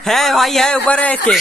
है भाई, है ऊपर है इसके।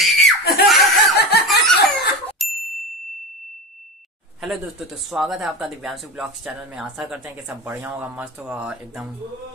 हेलो दोस्तों तो स्वागत है आपका दिव्यांशु ब्लॉग्स चैनल में। आशा करते हैं कि सब बढ़िया होगा, मस्त होगा, एकदम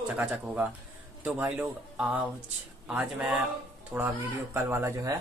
चकाचक होगा। तो भाई लोग, आज आज मैं थोड़ा वीडियो कल वाला जो है,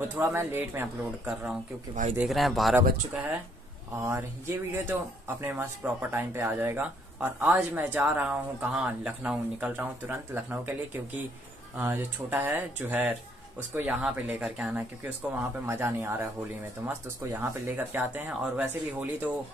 वो थोड़ा मैं लेट में अपलोड कर रहा हूँ, क्योंकि भाई देख रहे हैं, बारह बज चुका है, और ये वीडियो तो अपने मस्त प्रॉपर टाइम पे आ जाएगा। और आज मैं जा रहा हूँ कहाँ? लखनऊ, निकल रहा हूँ तुरंत लखनऊ के लिए, क्योंकि जो छोटा है, जुहैर, उसको यहाँ पे लेकर के आना क्योंकि उसको वहाँ पे मज़ा नहीं आ रहा है होली में। तो मस्त उसको यहाँ पे लेकर के आते हैं, और वैसे भी होली तो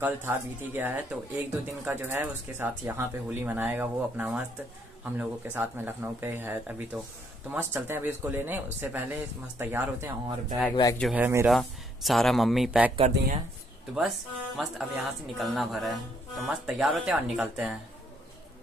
कल था, बीत ही गया है तो एक दो दिन का जो है, उसके साथ यहाँ पे होली मनाएगा वो अपना मस्त, हम लोगों के साथ में लखनऊ पे है अभी तो। तो मस्त चलते हैं अभी उसको लेने, उससे पहले मस्त तैयार होते हैं, और बैग वैग जो है मेरा, सारा मम्मी पैक कर दी है। तो बस, मस्त अब यहाँ से निकलना भर है। तो मस्त तैयार होते हैं और निकलते हैं।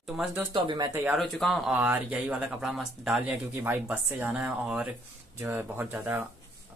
तो मस्त दोस्तों, अभी मैं तैयार हो चुका हूँ और यही वाला कपड़ा मस्त डाल लिया क्योंकि भाई बस से जाना है और जो है बहुत ज़्यादा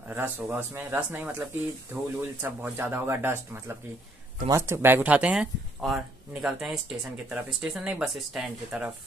रस होगा उसमें। रस नहीं मतलब कि धूल वूल सब बहुत ज़्यादा होगा, डस्ट मतलब कि तो मस्त बैग उठाते हैं और निकलते हैं स्टेशन की तरफ़। स्टेशन नहीं, बस स्टैंड की तरफ़।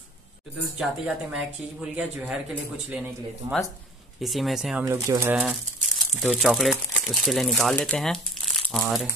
तो दोस्त जाते जाते मैं एक चीज़ भूल गया, जुहैर के लिए कुछ लेने के लिए। तो मस्त, इसी में से हम लोग जो है दो चॉकलेट उसके लिए निकाल लेते हैं और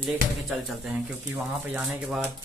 ले करके चल चलते हैं, क्योंकि वहाँ पे जाने के बाद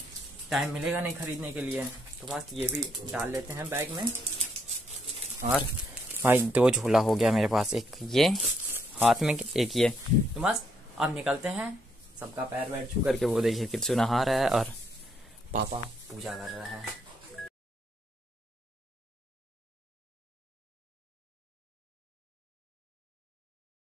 टाइम मिलेगा नहीं खरीदने के लिए। तो बस ये भी डाल लेते हैं बैग में। और भाई दो झोला हो गया मेरे पास, एक ये, हाथ में एक ये। तो बस अब निकलते हैं। सबका पैर वैर छू करके वो देखिए किरसु नहा रहा है और पापा पूजा कर रहे है।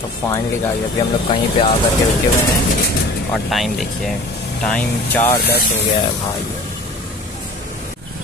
तो फाइनली गाइस अभी हम लोग कहीं पे आकर के रुके हुए हैं। और टाइम देखिए टाइम चार दस हो गया है भाई।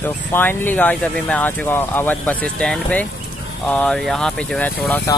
तो फाइनली गाइस अभी मैं आ चुका हूँ अवध बस स्टैंड पे। और यहाँ पे जो है थोड़ा सा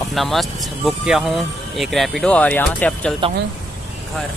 अपना मस्त बुक किया हूँ एक रैपिडो और यहाँ से अब चलता हूँ घर।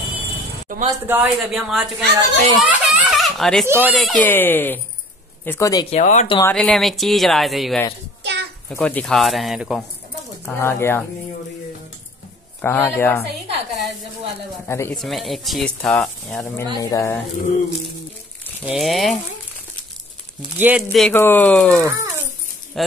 तो मस्त गाइस अभी हम आ चुके हैं घर पे। और इसको देखिए इसको देखिए। और तुम्हारे लिए हम एक चीज़ लाए थे युगर देखो दिखा रहे हैं देखो। कहाँ गया? कहाँ गया? अरे इसमें एक चीज़ था। यार मिल नहीं रहा है। ये। ये? देखो।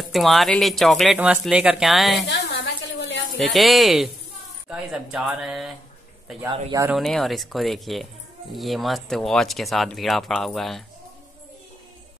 तुम्हारे लिए चॉकलेट मस्त लेकर के आए हैं। देखे गाइस अब जा रहे हैं। तैयार यार होने और इसको देखिए। ये मस्त वॉच के साथ भीड़ा पड़ा हुआ है।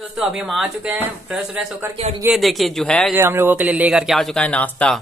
दोस्तों अभी हम आ चुके हैं फ्रेश व्रेश होकर के। और ये देखिए जो है जो हम लोगों के लिए लेकर के आ चुका है नाश्ता।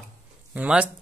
मस्त।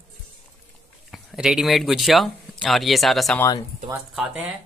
रेडीमेड गुजिया और ये सारा सामान तो मस्त खाते हैं।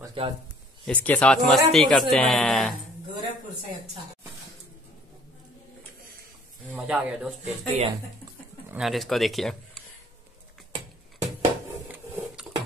उसके बाद इसके साथ मस्ती करते हैं। गोरखपुर से अच्छा। मज़ा आ गया दोस्त टेस्टी है। और इसको देखिए।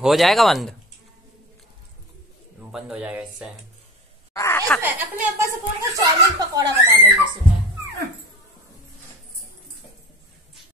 हो जाएगा बंद? बंद हो जाएगा इससे। अपने अब्बा से फ़ोन कर चाउमीन पकौड़ा बना लेंगे सुबह।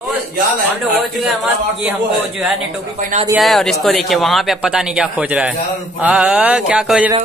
हम लोग हो चुके हैं मस्त ये हमको जो है ने टोपी पहना दिया है और इसको देखिए वहाँ पे पता नहीं क्या खोज रहा है। आ, क्या खोज रहा है?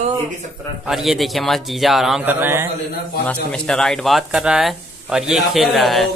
और ये देखिए मस्त जीजा आराम कर रहे हैं। मस्त मिस्टर राइट बात कर रहा है और ये खेल रहा है।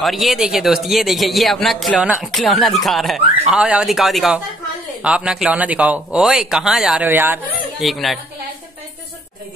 और ये देखिए दोस्त ये देखिए ये अपना खिलौना खिलौना दिखा रहा है। आओ आओ दिखाओ दिखाओ। आप अपना खिलौना दिखाओ। ओए कहाँ जा रहे हो यार? एक मिनट।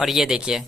और ये देखिए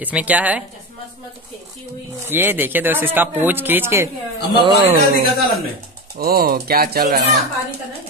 इसमें क्या है? तो है ये देखिए दोस्त इसका पूछ खींच के। ओह, क्या सालन में। ओह क्या चल रहा है? पानी का नहीं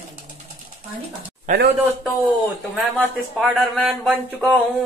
पानी का हेलो दोस्तों तो मैं मस्त स्पाइडरमैन बन चुका हूँ।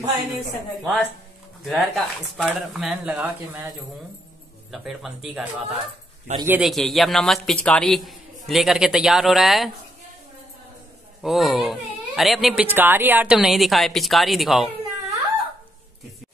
भाई ने सगर मस्त। घर का स्पाइडरमैन लगा के मैं जो हूँ लपेट पंती कर रहा था। और ये देखिए ये अपना मस्त पिचकारी लेकर के तैयार हो रहा है। ओह। अरे अपनी पिचकारी यार तुम नहीं दिखाए पिचकारी दिखाओ।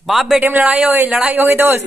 बाप बेटे में लड़ाई हो गई लड़ाई हो गई दोस्त।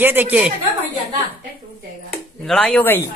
ये देखिए। लड़ाई हो गई।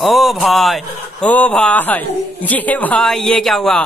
ओ भाई ओ भाई ये भाई ये क्या हुआ?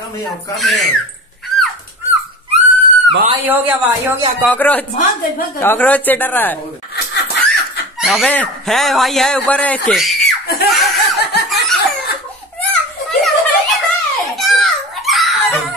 कम है कम है भाई हो गया भाई हो गया कॉकरोच। कॉकरोच से डर रहा है। अबे है भाई है ऊपर है इसके।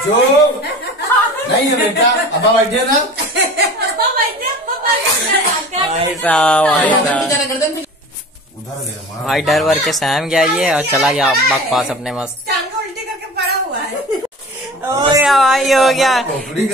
जो। नहीं है बेटा अब्बा बैठे ना। भाई डर वर के सहम गया ये और चला गया अब्बा के पास अपने मस्त टांगे उल्टी करके पड़ा हुआ है हो गया, भाई, हो गया।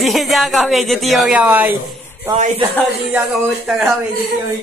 जीजा का बेइज्जती हो गया, भाई। भाई जीजा का बहुत तगड़ा बेइज्जती हुई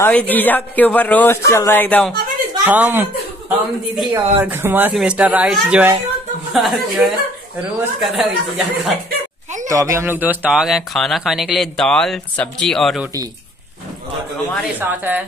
अभी जीजा के ऊपर रोस्ट चल रहा है एकदम। हम हम दीदी और घुमास मिस्टर राइट जो है, जो रोस्ट कर रहा है जीजा का। तो अभी हम लोग दोस्त आ गए खाना खाने के लिए, दाल, सब्ज़ी और रोटी। हमारे साथ है,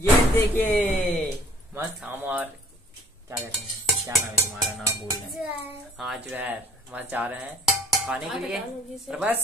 ये देखिए, मस्त हम और क्या कहते हैं? क्या नाम है तुम्हारा नाम बोल रहे हाँ? जो है मस्त जा रहे हैं खाने के लिए। और बस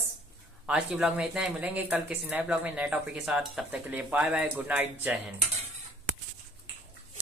आज के ब्लॉग में इतना ही। मिलेंगे कल किसी नए ब्लॉग में नए टॉपिक के साथ। तब तक के लिए बाय बाय गुड नाइट जय हिंद।